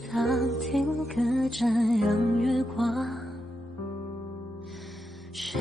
池塘听歌瞻阳月光，水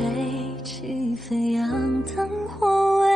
起飞扬，灯火微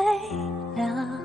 亮。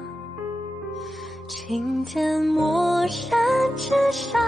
青天墨山之上，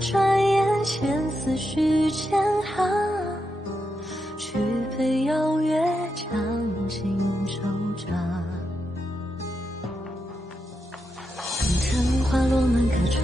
转眼千思绪千行。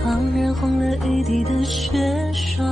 满客窗，染红了一地的雪霜。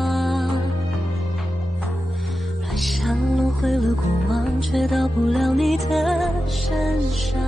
乱香轮回了过往，却到不了你的身上。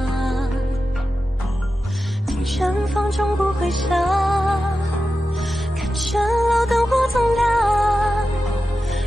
听远方钟鼓回响，看着老灯火通亮。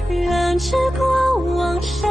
愿知过往，谁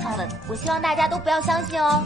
传闻，我希望大家都不要相信哦。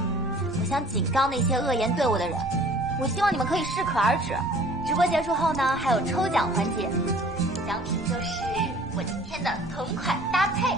我想警告那些恶言对我的人，我希望你们可以适可而止。直播结束后呢，还有抽奖环节，奖品就是我今天的同款搭配。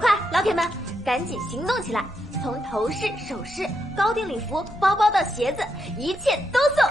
快，老铁们，赶紧行动起来！从头饰、首饰、高定礼服、包包到鞋子，一切都送！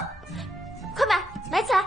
快买，买起来！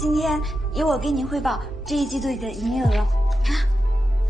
今天由我给您汇报这一季度的营业额。啊，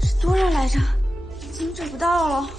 是多少来着？怎么找不到了？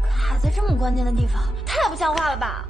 卡在这么关键的地方，太不像话了吧！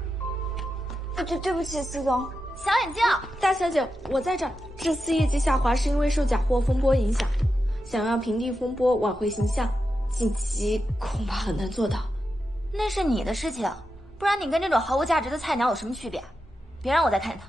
啊，对对不起，司总。小眼镜，大小姐，我在这儿。这次业绩下滑是因为受假货风波影响，想要平定风波、挽回形象，近期恐怕很难做到。那是你的事情，不然你跟这种毫无价值的菜鸟有什么区别？别让我再看见他。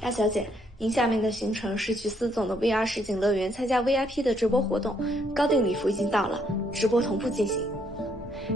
大小姐，您下面的行程是去司总的 VR 实景乐园参加 VIP 的直播活动，高定礼服已经到了，直播同步进行。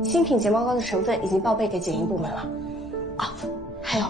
新品睫毛膏的成分已经报备给检验部门了。哦，还有，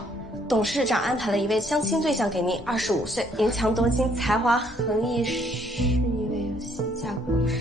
董事长安排了一位相亲对象给您，二十五岁，言强多金，才华横溢，是一位有戏价公司。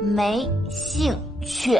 没兴趣。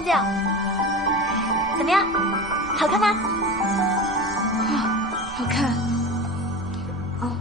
小眼镜，怎么样？好看吗？啊好看。哦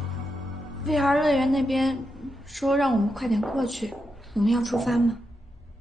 ，VR 乐园那边说让我们快点过去，我们要出发吗？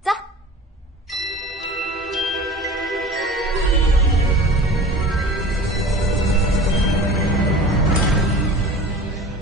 走。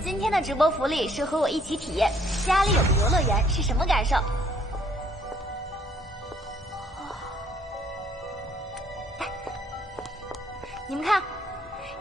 今天的直播福利是和我一起体验家里有个游乐园是什么感受。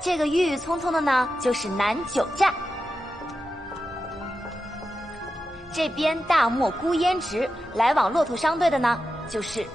这个郁郁葱葱的呢，就是南九寨。这边大漠孤烟直，来往骆驼商队的呢，就是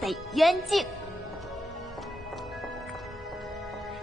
北渊境。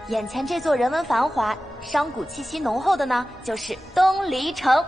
眼前这座人文繁华、商贾气息浓厚的呢，就是东黎城。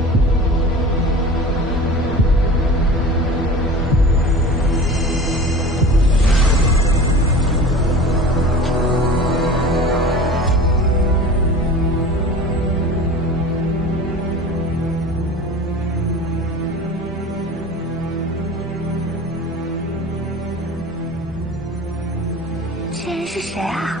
是谁啊？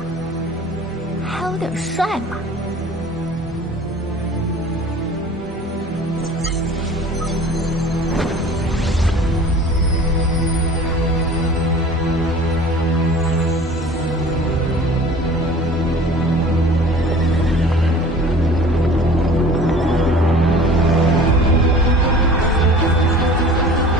还有点帅嘛！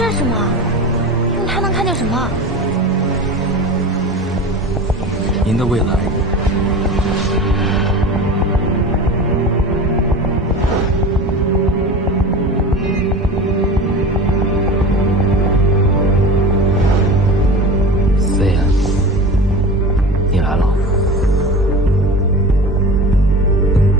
这是什么？用它能看见什么？您的未来。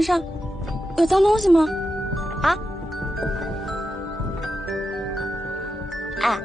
我脸上有脏东西吗？啊？哎，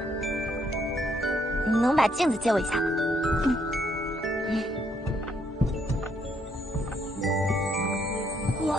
你能把镜子借我一下吗？嗯。哇，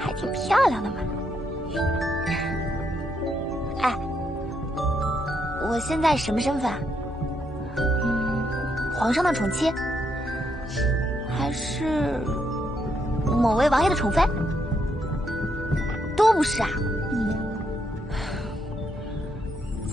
还挺漂亮的嘛。哎，我现在什么身份啊？嗯，皇上的宠妻，某位王爷的宠妃，都不是啊。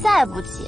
再不济，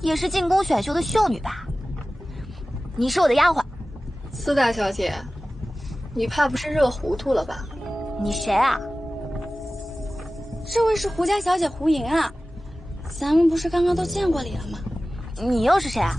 也是进宫选秀的秀女吧。你是我的丫鬟，苏大小姐，你怕不是热糊涂了吧？你谁啊？这位是胡家小姐胡莹啊，咱们不是刚刚都见过礼了吗？你又是谁啊？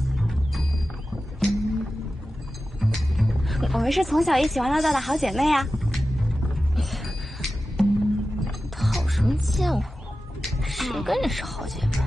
我们是从小一起玩到大的好姐妹啊。是好姐妹？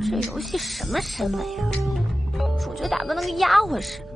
这游戏什么审美啊？主角打扮的跟丫鬟似的。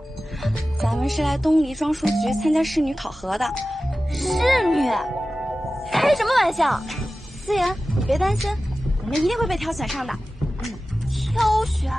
咱们是来东篱庄书局参加侍女考核的。侍女？开什么玩笑？思妍，你别担心，我们一定会被挑选上的。嗯，挑选？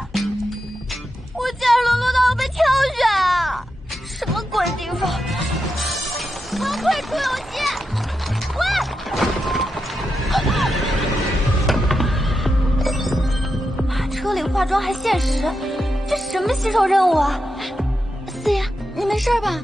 我竟然沦落到要被挑选？什么鬼地方？我要退出游戏！车里化妆还限时，这什么新手任务啊？四爷，你没事吧？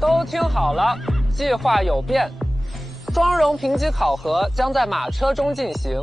都听好了，计划有变，妆容评级考核将在马车中进行。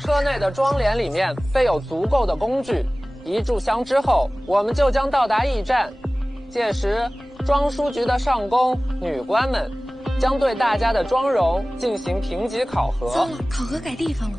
车内的妆帘里面备有足够的工具，一炷香之后，我们就将到达驿站。届时，庄书局的上宫女官们将对大家的妆容进行评级考核。糟了，考核改地方了。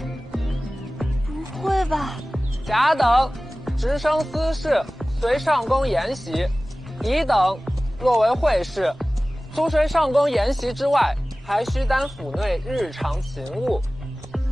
不会吧？甲等，直升司事，随上宫研习；乙等，若为会试，除随上宫研习之外，还需担府内日常勤务。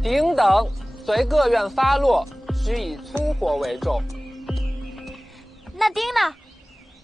丙等，随各院发落，需以粗活为重。那丁呢？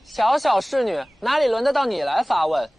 小小侍女，哪里轮得到你来发问？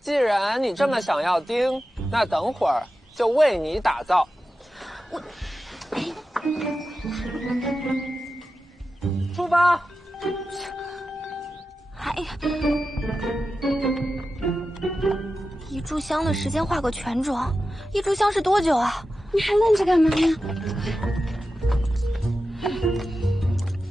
既然你这么想要丁，那等会儿就为你打造。我，出发。哎呀，一炷香的时间化个全妆，一炷香是多久啊？你还愣着干嘛呀？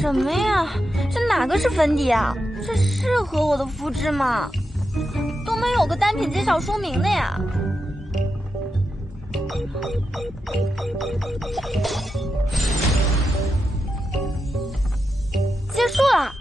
什么呀？这哪个是粉底啊？这适合我的肤质吗？都没有个单品介绍说明的呀。结束了。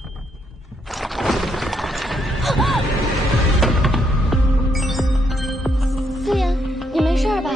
思妍，你没事吧？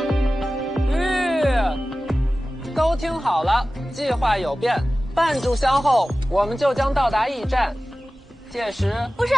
嗯，都听好了，计划有变。半炷香后，我们就将到达驿站。届时不是，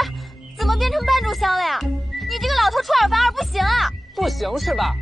怎么变成半炷香了呀？你这个老头出尔反尔不行啊！不行是吧？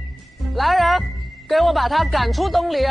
来人，给我把他赶出东篱。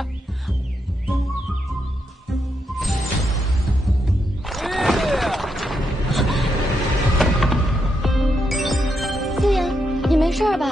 素颜，你没事吧？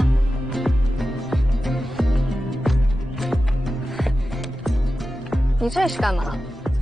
你这是干嘛？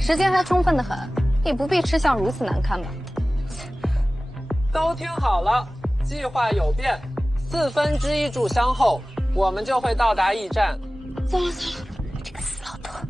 时间还充分的很，你不必吃相如此难看吧？都听好了，计划有变，四分之一炷香后，我们就会到达驿站。糟了糟了，这个死老头。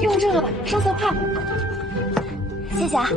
用这个吧，上色快。谢谢啊。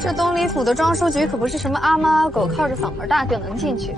这东里府的庄书局可不是什么阿猫阿狗靠着嗓门大就能进去，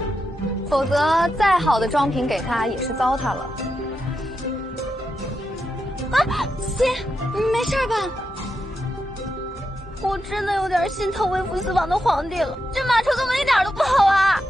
否则再好的装瓶给他也是糟蹋了。啊，心，你没事吧？我真的有点心疼微服私访的皇帝了，这马车怎么一点都不好啊？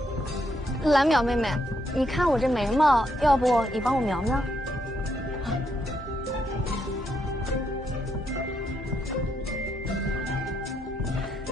蓝淼妹妹，你看我这眉毛，要不你帮我描描？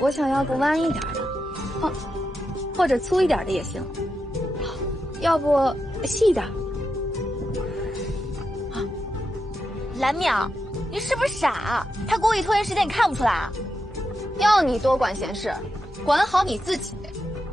我想要个弯一点的，哦，或者粗一点的也行。要不细一点？啊，蓝淼，你是不是傻？他故意拖延时间，你看不出来啊？要你多管闲事，管好你自己。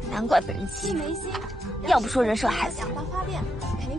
难怪被人欺负。要不说人设还死我。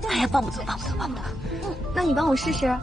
哎呀，帮不得，帮不得，帮不得。嗯，那你帮我试试啊。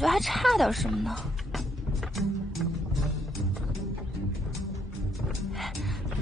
觉还差点什么呢？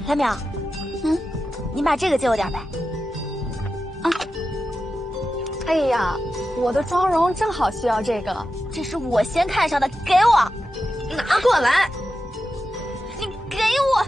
蓝淼，嗯，你把这个借我点呗。啊！哎呀，我的妆容正好需要这个，这是我先看上的，给我，拿过来。你给我。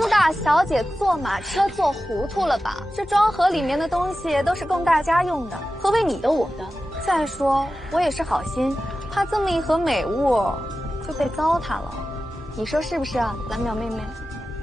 顾大小姐坐马车坐糊涂了吧？这装盒里面的东西都是供大家用的，何为你的我的？再说我也是好心，怕这么一盒美物就被糟蹋了，你说是不是啊，蓝淼妹妹？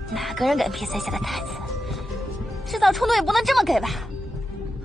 哪个人给 NPC 下的台词？制造冲突也不能这么给吧？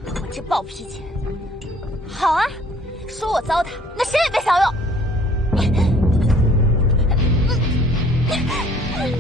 我这暴脾气。好啊，说我糟蹋，那谁也别想用。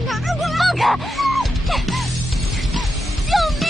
拿过来！放开！救命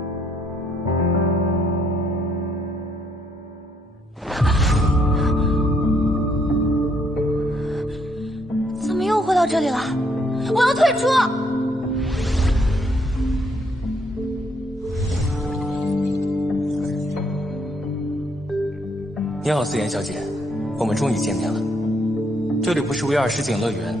这里不是 VR 实景乐园，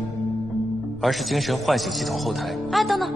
而是精神唤醒系统后台。哎，等等，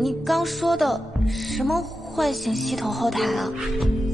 你刚说的什么唤醒系统后台啊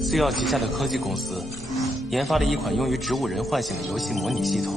？？C 耀旗下的科技公司研发了一款用于植物人唤醒的游戏模拟系统，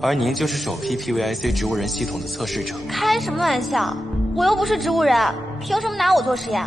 而您就是首批 PVIC 植物人系统的测试者。开什么玩笑？我又不是植物人，凭什么拿我做实验？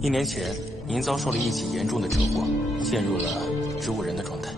一年前，您遭受了一起严重的车祸，陷入了植物人的状态。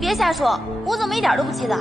你别瞎说，我怎么一点都不记得？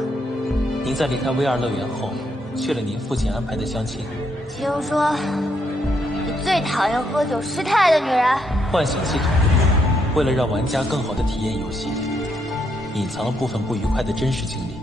您在离开 VR 乐园后，去了您父亲安排的相亲。听说你最讨厌喝酒失态的女人。唤醒系统为了让玩家更好的体验游戏，隐藏了部分不愉快的真实经历。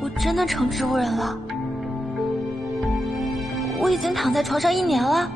我真的成植物人了？我已经躺在床上一年了。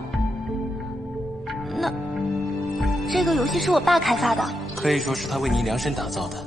这个游戏是我爸开发的，可以说是他为您量身打造的。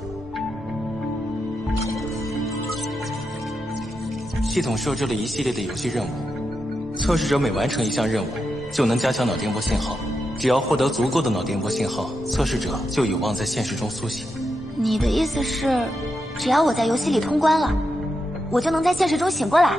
系统设置了一系列的游戏任务，测试者每完成一项任务，就能加强脑电波信号。只要获得足够的脑电波信号，测试者就有望在现实中苏醒。你的意思是，只要我在游戏里通关了，我就能在现实中醒过来？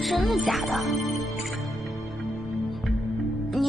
真的假的？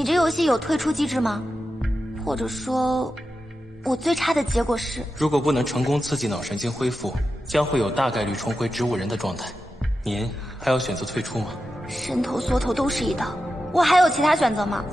你这游戏有退出机制吗？或者说，我最差的结果是，如果不能成功刺激脑神经恢复，将会有大概率重回植物人的状态。您还要选择退出吗？伸头缩头都是一刀，我还有其他选择吗？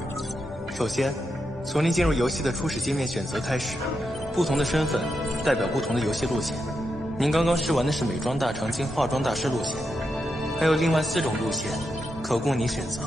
首先，从您进入游戏的初始界面选择开始，不同的身份代表不同的游戏路线。您刚刚试玩的是美妆大长今化妆大师路线，还有另外四种路线可供您选择。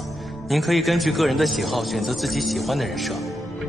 您可以根据个人的喜好选择自己喜欢的人设。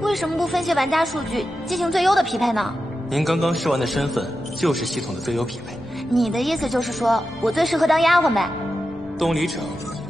为什么不分析玩家数据进行最优的匹配呢？您刚刚试玩的身份就是系统的最优匹配。你的意思就是说我最适合当丫鬟呗？东离城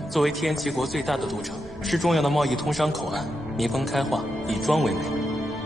作为天齐国最大的都城，是重要的贸易通商口岸，民风开化，以妆为美，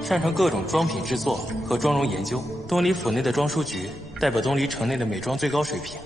擅长各种妆品制作和妆容研究。东离府内的装书局代表东离城内的美妆最高水平。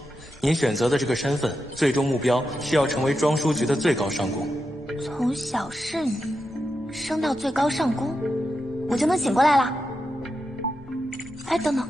您选择的这个身份，最终目标是要成为装书局的最高上宫。从小侍女升到最高上宫，我就能醒过来了。哎，等等，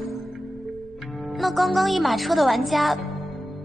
那刚刚一马车的玩家，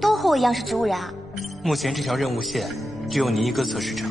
都和我一样是植物人啊？目前这条任务线只有您一个测试者，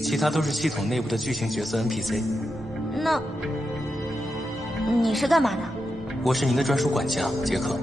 其他都是系统内部的剧情角色 NPC。那你是干嘛的？我是您的专属管家杰克。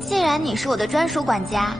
既然你是我的专属管家，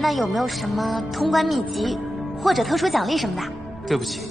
那有没有什么通关秘籍或者特殊奖励什么的？对不起，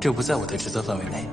这不在我的职责范围内。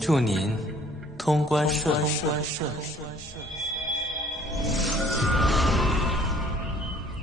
祝您通关顺顺顺顺顺。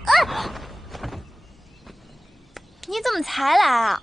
啊！你怎么才来啊？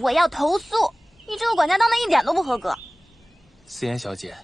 我要投诉！你这个管家当的一点都不合格。思妍小姐，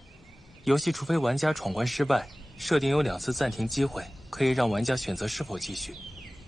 游戏除非玩家闯关失败，设定有两次暂停机会。可以让玩家选择是否继续。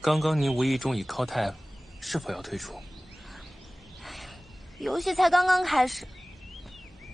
刚刚您无意中已 call time，是否要退出？游戏才刚刚开始，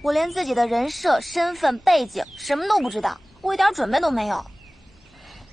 我连自己的人设、身份、背景什么都不知道，我一点准备都没有。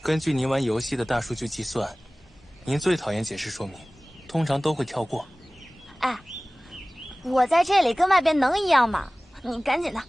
根据您玩游戏的大数据计算，您最讨厌解释说明，通常都会跳过。哎，我在这里跟外边能一样吗？你赶紧的。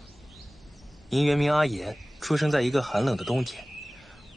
您原名阿言，出生在一个寒冷的冬天。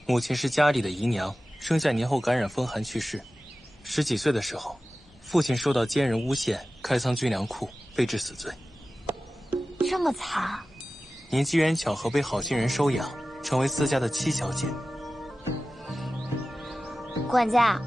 母亲是家里的姨娘，生下年后感染风寒去世。十几岁的时候，父亲受到奸人诬陷，开仓军粮库，被治死罪。这么惨！您机缘巧合被好心人收养，成为私家的七小姐。管家，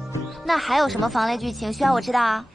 那还有什么防雷剧情需要我知道啊？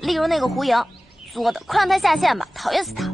例如那个胡莹，作的，快让他下线吧，讨厌死他！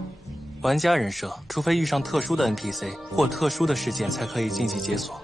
玩家人设，除非遇上特殊的 NPC 或特殊的事件，才可以晋级解锁。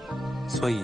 所以，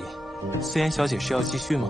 思妍小姐是要继续吗？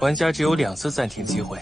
玩家只有两次暂停机会，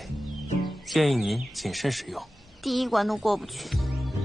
建议您谨慎使用。第一关都过不去，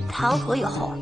谈何以后？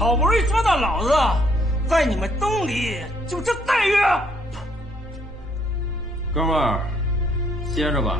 好不容易抓到老子，在你们东篱就这待遇？哥们儿，歇着吧。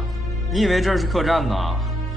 你以为这是客栈呢？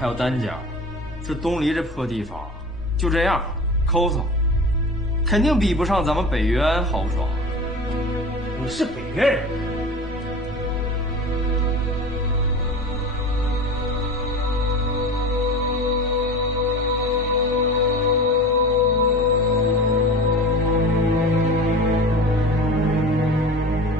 还有单间？这东篱这破地方，就这样抠搜，肯定比不上咱们北渊豪爽。你是北渊人？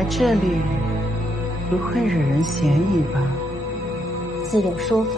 来这里不会惹人嫌疑吧？自有说法。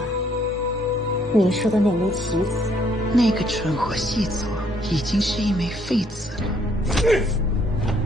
你说的那枚棋子，那个蠢货细作已经是一枚废子了。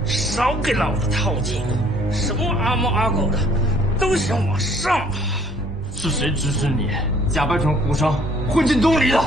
少给老子套近乎！什么阿猫阿狗的，都想往上爬。是谁指使你假扮成胡商混进东篱的？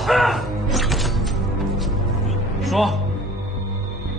说，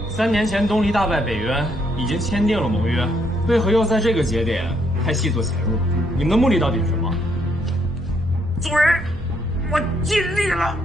三年前东篱大败北渊，已经签订了盟约，为何要在这个节点派细作潜入？你们的目的到底是什么？主人，我尽力了。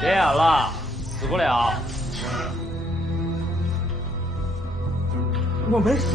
别演了，死不了。我没死，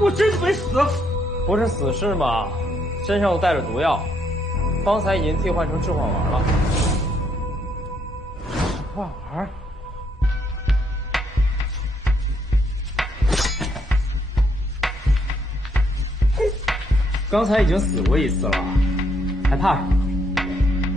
我真没死。不是死士吗？身上又带着毒药，方才已经替换成致幻丸了。幻丸？刚才已经死过一次了，还怕什么？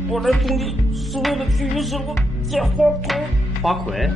我来东地是为了去云师傅见花魁。花魁？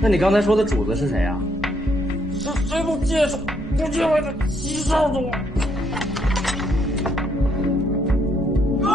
那你刚才说的主子是谁啊？是谁都介绍不见外的七少主。恭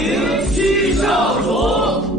迎七少主。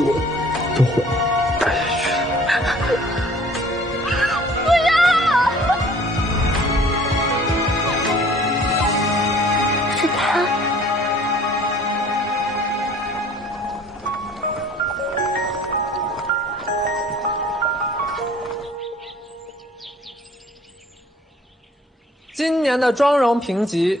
的妆容评级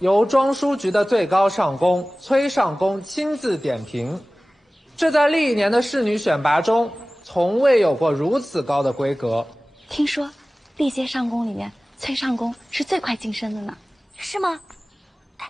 由庄书局的最高上宫崔上宫亲自点评，这在历年的侍女选拔中从未有过如此高的规格。听说历届上宫里面，崔上宫是最快晋升的呢。是吗？哎，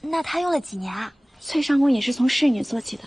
那他用了几年啊？崔上宫也是从侍女做起的，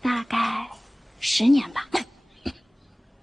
大概十年吧。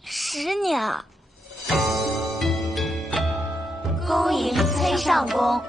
十年啊！上宫。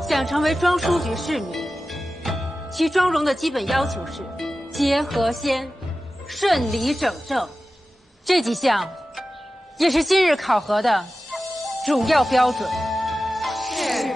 想成为庄书局侍女，其妆容的基本要求是结和鲜、顺理整正，这几项也是今日考核的主要标准。是。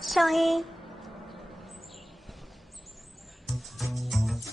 上音。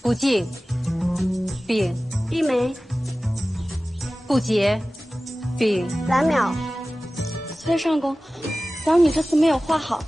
不敬，丙一枚，不洁，丙蓝淼。崔上宫，假如你这次没有画好，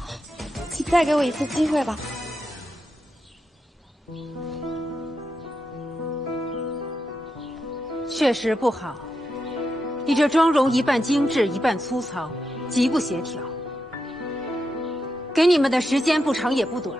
请再给我一次机会吧。确实不好，你这妆容一半精致，一半粗糙，极不协调。给你们的时间不长也不短，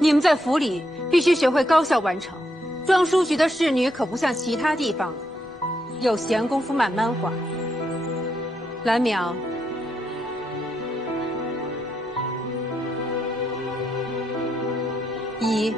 你们在府里必须学会高效完成。庄书局的侍女可不像其他地方，有闲工夫慢慢画。蓝淼，一。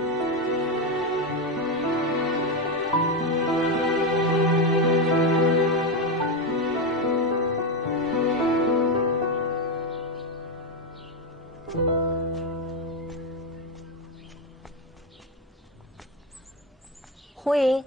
胡莹，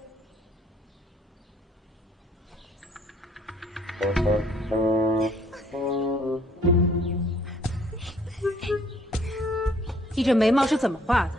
你这眉毛是怎么画的？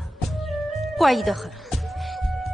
怪异的很。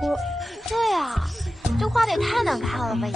我，对啊，这画的也太难看了吧！也，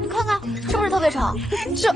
你看看是不是特别丑？这，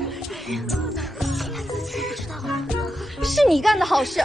是你干的好事。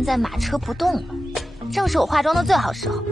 现在马车不动了，正是我化妆的最好时候。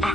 哎，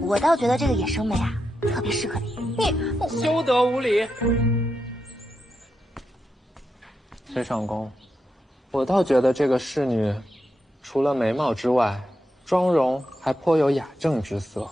我倒觉得这个野生眉啊，特别适合你。你休得无礼！崔尚宫，我倒觉得这个侍女，除了眉毛之外，妆容还颇有雅正之色。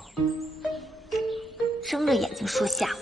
睁着眼睛说瞎话，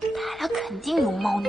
他俩肯定有猫腻。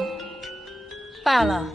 罢了，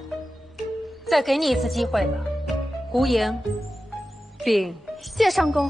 再给你一次机会吧，胡莹，禀谢上宫。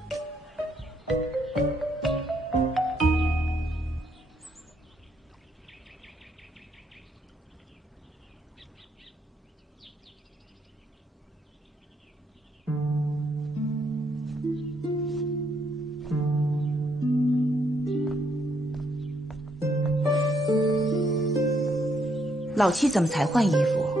老七怎么才换衣服？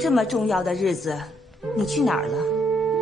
这么重要的日子，你去哪儿了？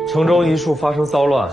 城中一处发生骚乱，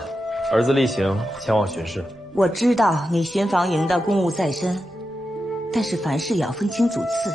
儿子例行前往巡视。我知道你巡防营的公务在身，但是凡事也要分清主次。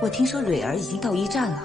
我听说蕊儿已经到驿站了。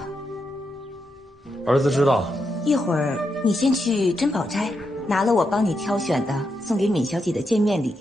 儿子知道。一会儿你先去珍宝斋，拿了我帮你挑选的送给敏小姐的见面礼，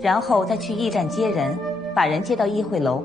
然后再去驿站接人，把人接到议会楼。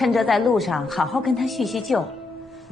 趁着在路上，好好跟他叙叙旧，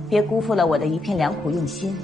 别辜负了我的一片良苦用心。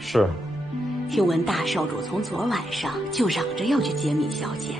是。听闻大少主从昨晚上就嚷着要去接敏小姐，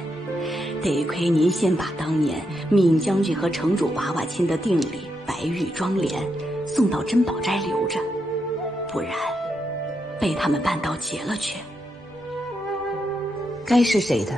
得亏您先把当年敏将军和城主娃娃亲的定礼白玉妆奁送到珍宝斋留着，不然被他们半道劫了去。该是谁的，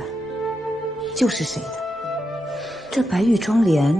就是谁的。这白玉妆奁。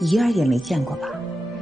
怡儿也没见过吧？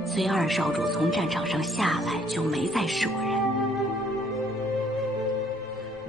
随二少主从战场上下来，就没再是过人。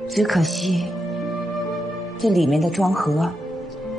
只可惜，这里面的装盒，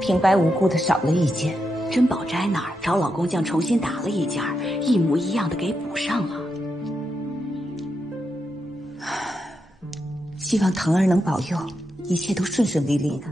平白无故的少了一件。珍宝斋那儿找老工匠重新打了一件，一模一样的给补上了。希望腾儿能保佑，一切都顺顺利利的。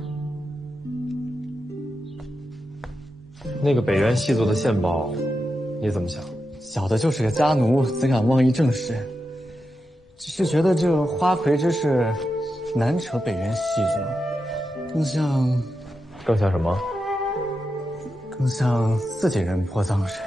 那个北原细作的线报，你怎么想？小的就是个家奴，怎敢妄议正事？只是觉得这花魁之事，难扯北原细作，更像……更像什么？更像自己人泼脏水。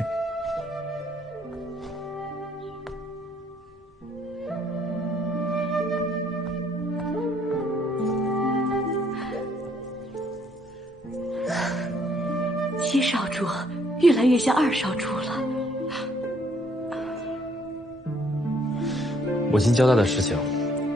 越来越像二少主了。母亲交代的事情，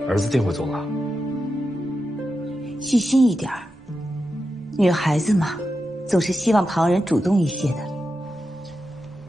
儿子定会做到。细心一点女孩子嘛，总是希望旁人主动一些的。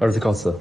儿子告辞。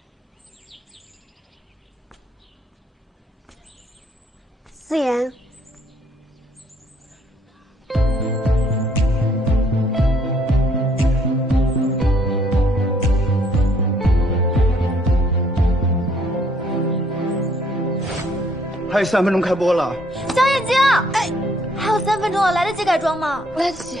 三分钟开播了，小眼睛，哎，还有三分钟了，来得及改装吗？来得及，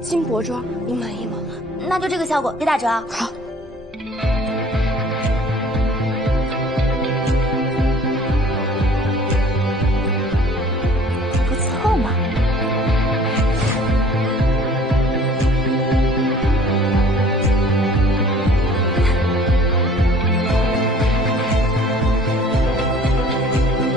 金箔妆，你满意吗？那就这个效果，别打折啊。好。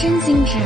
真精致，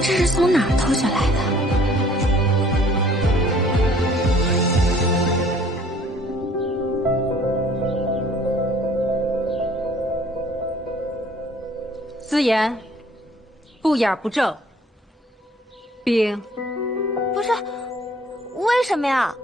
这是从哪儿偷下来的？思言，不雅不正。冰，不是，为什么呀？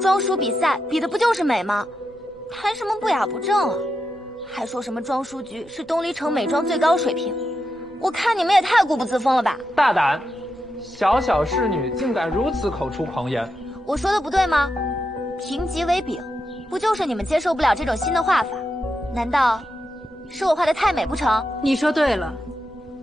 装书比赛比的不就是美吗？谈什么不雅不正啊？还说什么装书局是东离城美妆最高水平？我看你们也太固步自封了吧！大胆，小小侍女竟敢如此口出狂言！我说的不对吗？评级为丙，不就是你们接受不了这种新的画法？难道是我画的太美不成？你说对了，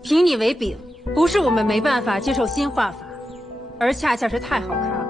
评你为丙，不是我们没办法接受新画法，而恰恰是太好看了。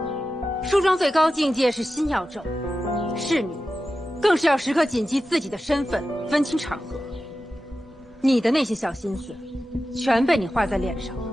梳妆最高境界是心要正，侍女更是要时刻谨记自己的身份，分清场合。你的那些小心思，全被你画在脸上了。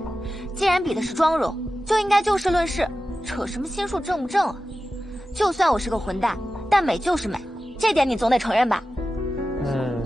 既然比的是妆容，就应该就事论事，扯什么心术正不正啊？就算我是个混蛋，但美就是美，这点你总得承认吧？嗯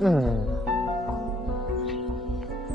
嗯，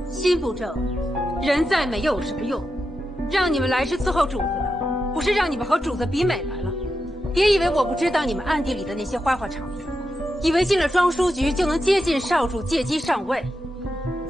心不正，人再美又有什么用？让你们来是伺候主子的，不是让你们和主子比美来了。别以为我不知道你们暗地里的那些花花肠子，以为进了庄书局就能接近少主，借机上位。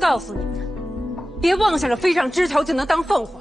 告诉你们，别妄想着飞上枝头就能当凤凰。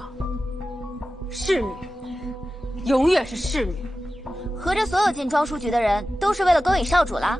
侍女，永远是侍女。合着所有进庄书局的人都是为了勾引少主了？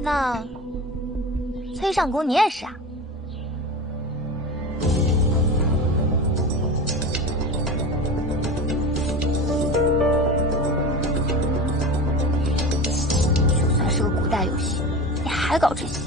那崔上宫你也是啊？就算是个古代游戏，你还搞这些，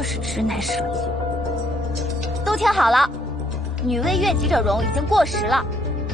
的是直男设计。都听好了，女为悦己者容已经过时了，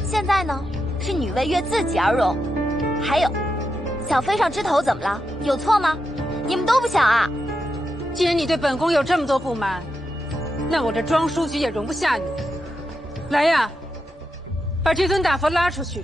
现在呢是女为悦自己而容。还有，想飞上枝头怎么了？有错吗？你们都不想啊？既然你对本宫有这么多不满，那我这庄书局也容不下你。来呀，把这尊大佛拉出去，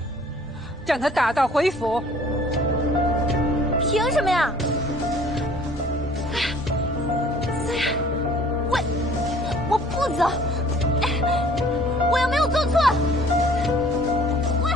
让他打道回府。凭什么呀？我不走，我又没有做错。喂，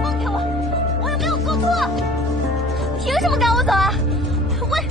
放开我，我又没有做错，凭什么赶我走啊？喂，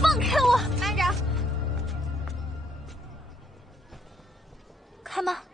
放开我！慢着，看吧，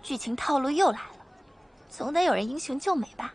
剧情套路又来了，总得有人英雄救美吧。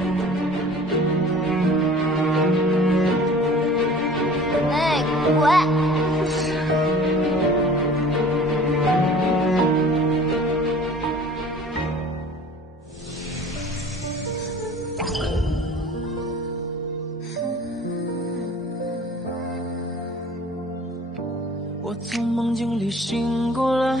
我从梦境里醒过来，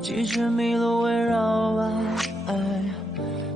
几只麋鹿围绕爱，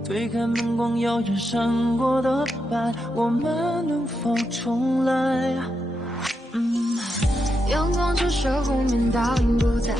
推开门光耀眼闪过的白，我们能否重来？嗯，阳光折射湖面，倒影不在，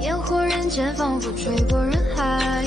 烟火人间，仿佛吹过人海。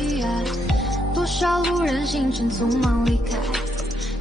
多少路人行程匆忙离开，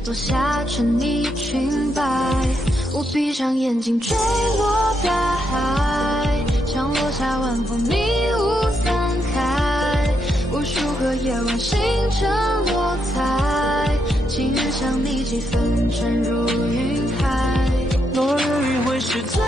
落下沉溺裙摆。我闭上眼睛，坠落大海，像落下晚风，迷雾散开。无数个夜晚，星辰落彩，今日想你几分，沉入云海。落日余晖是在，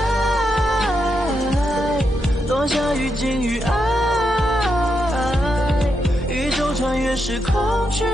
落下于境与爱，宇宙穿越时空去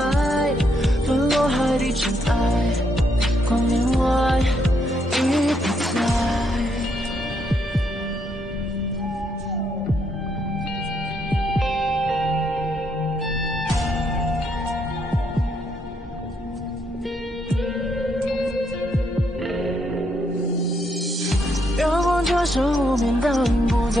守护面倒影不在。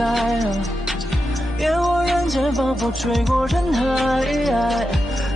烟火人间，仿佛吹过人海。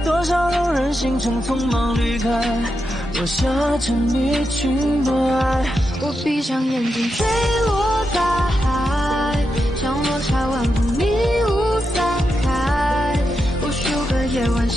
多少路人行程匆忙离开，落下沉迷情怀。我闭上眼睛，坠落大海，像落下晚风，迷雾散开。无数个夜晚，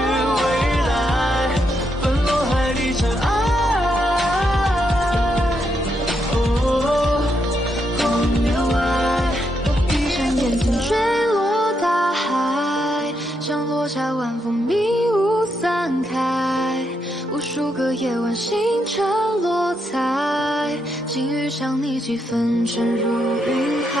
向你几分沉入云海。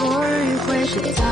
落日余晖谁在？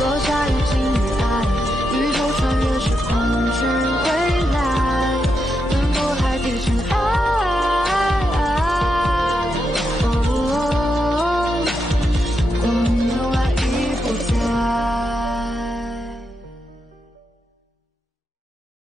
落下